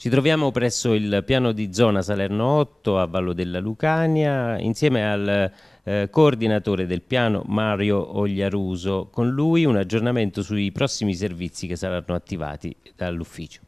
Ci troviamo presso il piano di zona Salerno 8 a Vallo della Lucania insieme al eh, coordinatore del piano Mario Ogliaruso. Con lui un aggiornamento sui prossimi servizi che saranno attivati dall'ufficio.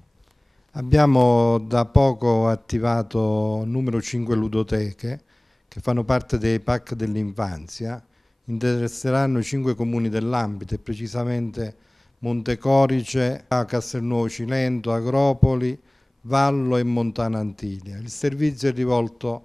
Abbiamo da poco attivato numero 5 ludoteche che fanno parte dei PAC dell'infanzia. Interesseranno 5 comuni dell'ambito e precisamente Montecorice, Castelnuovo Cilento, Agropoli, Vallo e Montana Antilia. Il servizio è rivolto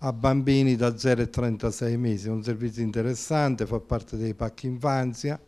a bambini da 0 a 36 mesi, è un servizio interessante, fa parte dei pacchi infanzia,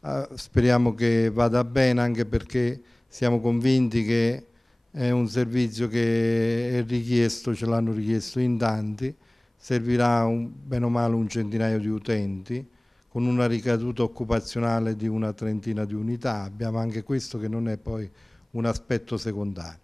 uh, speriamo che vada bene anche perché siamo convinti che è un servizio che è richiesto, ce l'hanno richiesto in tanti, servirà un, bene o male un centinaio di utenti con una ricaduta occupazionale di una trentina di unità, abbiamo anche questo che non è poi un aspetto secondario.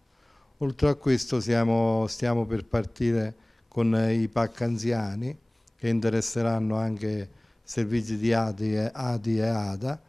Oltre a questo siamo, stiamo per partire con i PAC anziani che interesseranno anche servizi di ADI e, ADI e ADA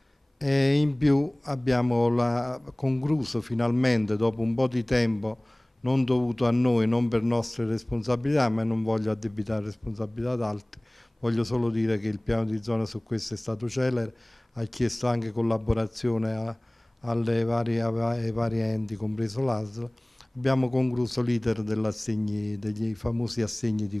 e in più abbiamo la, concluso finalmente dopo un po' di tempo non dovuto a noi, non per nostre responsabilità, ma non voglio addebitare responsabilità ad altri, voglio solo dire che il piano di zona su questo è stato celere, ha chiesto anche collaborazione a, alle varie, ai vari enti, compreso l'ASL, abbiamo concluso l'iter degli famosi assegni di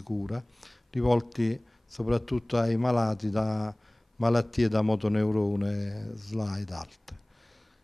cura, rivolti soprattutto ai malati da malattie da motoneurone, SLA ed altre.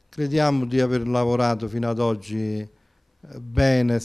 Crediamo di aver lavorato fino ad oggi eh, bene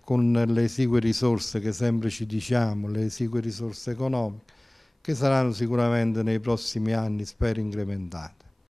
con le esigue risorse che sempre ci diciamo, le esigue risorse economiche, che saranno sicuramente nei prossimi anni, spero, incrementate.